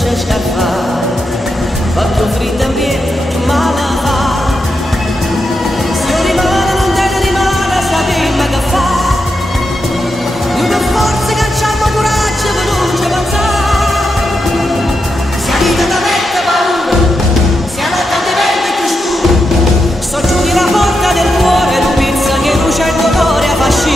C'è escapar